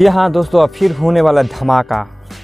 जी हाँ दोस्तों, अब फिर होने वाला धमाका।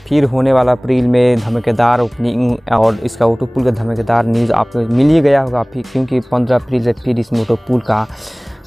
फिर होने वाला अप्रैल में धमाकेदार ओपनिंग और इसका ऑटो पुल का धमाकेदार न्यूज़ आपको मिल ही गया होगा। फिर क्योंकि पंद्रह अप्रैल से फिर इस ऑटो पुल का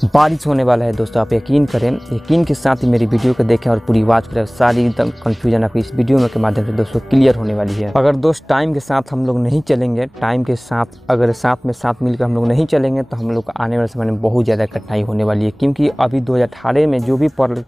बारिश होने वाला है दोस्तों, आप यकीन करें, यकीन के साथ ही मेरी वीडियो को देखें और पूरी आवाज़ करें। सारी एकदम कन्फ्यूज़न आपकी इस वीडियो में के माध्यम से दोस्तों क्लियर होने वाली है। अगर दोस्त टाइम के साथ हम लोग नहीं चलेंगे टाइम के साथ, अगर साथ में साथ मिलकर हम लोग नहीं चलेंगे तो हम लोग आने वाले समय में बहुत ज़्यादा कठिनाई होने वाली है। क्योंकि अभी दो हज़ार अठारह में जो भी पर्ल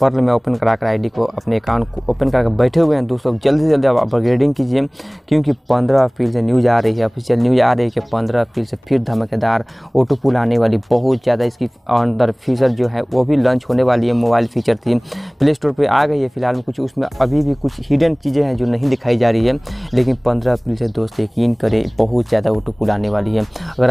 पर्ल में ओपन करा कर आईडी को, अपने अकाउंट को ओपन करा बैठे हुए हैं दोस्तों जल्दी से जल्दी आप अपग्रेडिंग कीजिए, क्योंकि पंद्रह अप्रैल से न्यूज़ आ रही है। ऑफिशियल न्यूज़ आ रही है कि पंद्रह अप्रैल से फिर धमाकेदार ऑटो पुल आने वाली, बहुत ज़्यादा इसकी अंदर फीचर जो है, वो भी लॉन्च होने वाली है मोबाइल फीचर थी प्ले स्टोर पर आ गई है फ़िलहाल में कुछ, उसमें अभी भी कुछ हिडन चीज़ें हैं जो नहीं दिखाई जा रही है। लेकिन पंद्रह अप्रैल से दोस्त यकीन करें, बहुत ज़्यादा ऑटो पुल आने वाली है। अगर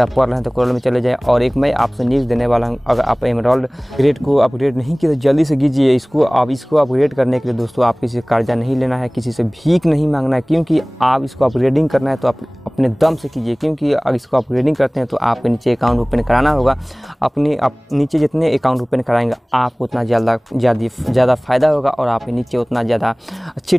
आप पढ़ रहे हैं तो कॉल में चले जाए। और एक मैं आपसे न्यूज़ देने वाला हूँ, अगर आप एमरॉल्ड ग्रेड को अपग्रेड नहीं किए तो जल्दी से कीजिए इसको। आप इसको अपग्रेड करने के लिए दोस्तों, आप किसी कर्जा नहीं लेना है, किसी से भीख नहीं मांगना है, क्योंकि आप इसको अपग्रेडिंग करना है तो आप अपने दम से कीजिए। क्योंकि अगर इसको अपग्रेडिंग करते हैं तो आपके नीचे अकाउंट ओपन कराना होगा। अपनी, आप नीचे जितने अकाउंट ओपन कराएँगे, आपको उतना ज़्यादा ज़्यादा ज़्यादा फ़ायदा होगा और आपके नीचे उतना ज़्यादा अच्छी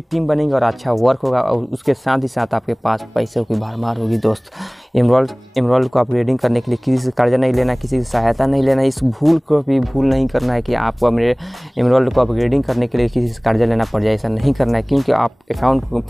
टीम बनेगी और अच्छा वर्क होगा और उसके साथ ही साथ आपके पास पैसों की भरमार होगी दोस्त। एमरॉल्ड एमरॉल्ड को अपग्रेडिंग करने के लिए किसी से कर्जा नहीं लेना, किसी से सहायता नहीं लेना, इस भूल को भी भूल नहीं करना है कि आपको मेरे एमरॉल्ड को अपग्रेडिंग करने के लिए किसी से कर्जा लेना पड़ जाए, ऐसा नहीं करना है, क्योंकि आप अकाउंट को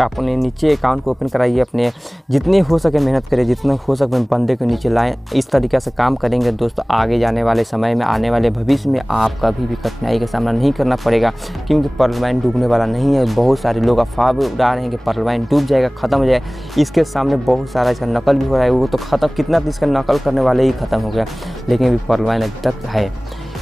अपने नीचे अकाउंट को ओपन कराइए अपने जितने हो सके मेहनत करें जितना हो सके बंदे को नीचे लाएँ, इस तरीके से काम करेंगे दोस्तों, आगे जाने वाले समय में, आने वाले भविष्य में आप कभी भी कठिनाई का सामना नहीं करना पड़ेगा, क्योंकि परलवाइन डूबने वाला नहीं है, बहुत सारे लोग अफवाह उड़ा रहे हैं कि परलवाइन डूब जाएगा, ख़त्म हो जाएगा इसके सामने बहुत सारा इसका नकल भी हो रहा है, वो तो ख़त्म, कितना तो इसका नकल करने वाले ही ख़त्म हो गया, लेकिन अभी पर्लवाइन अभी तक है।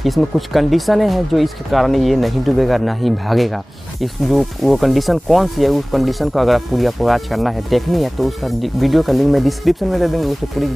इसमें कुछ कंडीशनें हैं जो इसके कारण ये नहीं डूबेगा, ना ही भागेगा। इस जो, वो कंडीशन कौन सी है, उस कंडीशन को अगर आप पूरी वॉच करना है, देखनी है तो उसका वीडियो का लिंक मैं डिस्क्रिप्शन में दे दूँगी उसे पूरी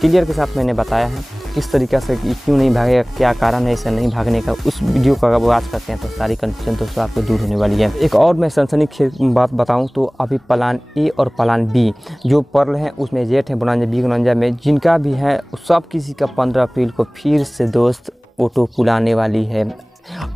क्लियर के साथ मैंने बताया है किस तरीके से क्यों नहीं भागेगा क्या कारण है इसे नहीं भागने का, उस वीडियो को अगर वॉच करते हैं तो सारी कंफ्यूजन दोस्तों आपको दूर होने वाली है। एक और मैं सनसनी बात बताऊँ तो अभी प्लान ए और प्लान बी जो पर्ल हैं, उसमें जेट है बुनाजा बी गुनाजा में, जिनका भी है सब किसी का पंद्रह अप्रैल को फिर से दोस्त ऑटो पुल आने वाली है।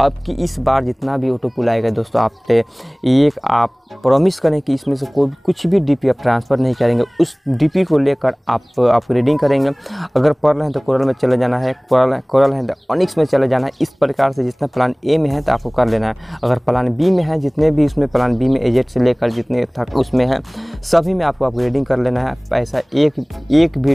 अब की इस बार जितना भी ऑटो पुल आएगा दोस्तों, आप एक आप प्रॉमिस करें कि इसमें से कोई कुछ भी डी आप ट्रांसफ़र नहीं करेंगे। उस डीपी को लेकर आप अपग्रेडिंग करेंगे। अगर पर्ल हैं तो कोरल में चले जाना है कोरल कोरल है तो ऑनिक्स में चले जाना है। इस प्रकार से जितना प्लान ए में है तो आपको कर लेना है। अगर प्लान बी में है, जितने भी उसमें प्लान बी में एजेट से लेकर जितने तक उसमें है, सभी में आपको अपग्रेडिंग कर लेना है। पैसा एक एक भी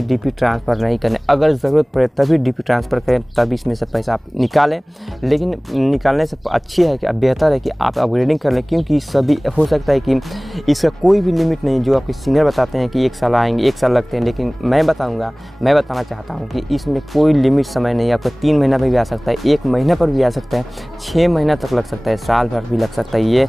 डीपी ट्रांसफ़र नहीं करना। अगर ज़रूरत पड़े तभी डीपी ट्रांसफ़र करें, तभी इसमें से पैसा आप निकालें। लेकिन निकालने से अच्छी है कि, बेहतर है कि आप अपग्रेडिंग कर लें, क्योंकि सभी, हो सकता है कि इसका कोई भी लिमिट नहीं, जो आपके सीनियर बताते हैं कि एक साल आएँगे, एक साल लगते हैं, लेकिन मैं बताऊँगा, मैं बताना चाहता हूँ कि इसमें कोई लिमिट समय नहीं, आपको तीन महीना पर भी आ सकता है, एक महीना पर भी आ सकता है छः महीना तक लग सकता है, साल भर भी लग सकता है, ये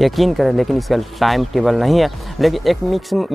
यकीन करें, लेकिन इसका टाइम टेबल नहीं है। लेकिन एक मिक्सिम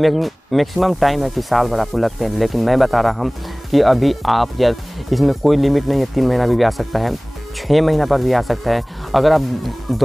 मैक्सिमम टाइम है कि साल भर आपको लगते हैं, लेकिन मैं बता रहा हूँ कि अभी आप जब इसमें कोई लिमिट नहीं है, तीन महीना भी आ सकता है। छः महीना पर भी आ सकता है। अगर आप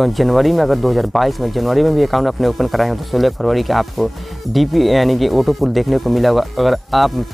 जनवरी में, अगर 2022 में, जनवरी में भी अकाउंट अपने ओपन कराए हैं तो सोलह फरवरी के आपको डीपी यानी कि ऑटो पुल देखने को मिला होगा। अगर आप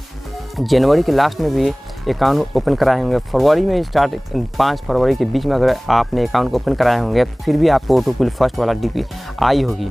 जनवरी के लास्ट में भी अकाउंट ओपन कराए होंगे, फरवरी में स्टार्ट पाँच फरवरी के बीच में अगर आपने अकाउंट ओपन कराए होंगे तो फिर भी आपको ऑटो पुल फ़र्स्ट वाला डी आई होगी।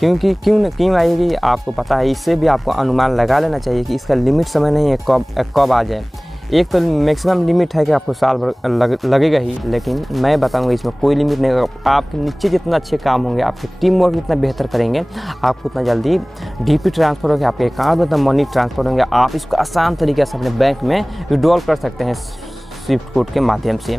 क्योंकि क्यों क्यों आएगी आपको पता है, इससे भी आपको अनुमान लगा लेना चाहिए कि इसका लिमिट समय नहीं है, कब कब आ जाए। एक तो मैक्सिमम लिमिट है कि आपको साल भर लग, लगेगा ही लेकिन मैं बताऊँगा इसमें कोई लिमिट नहीं आपके नीचे जितना अच्छे काम होंगे आपके टीम वर्क जितना बेहतर करेंगे आपको उतना जल्दी डीपी ट्रांसफ़र होगा आपके अकाउंट में उतना मनी ट्रांसफ़र होंगे आप इसको आसान तरीके से अपने बैंक में विड्रॉल कर सकते हैं स्विफ्ट कोड के माध्यम से।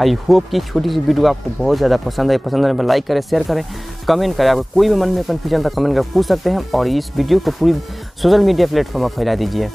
आई होप कि छोटी सी वीडियो आपको बहुत ज़्यादा पसंद है पसंद आने पर लाइक करें शेयर करें कमेंट करें। आपको कोई भी मन में कन्फ्यूज़न था कमेंट कर पूछ सकते हैं और इस वीडियो को पूरी सोशल मीडिया प्लेटफॉर्म पर फैला दीजिए।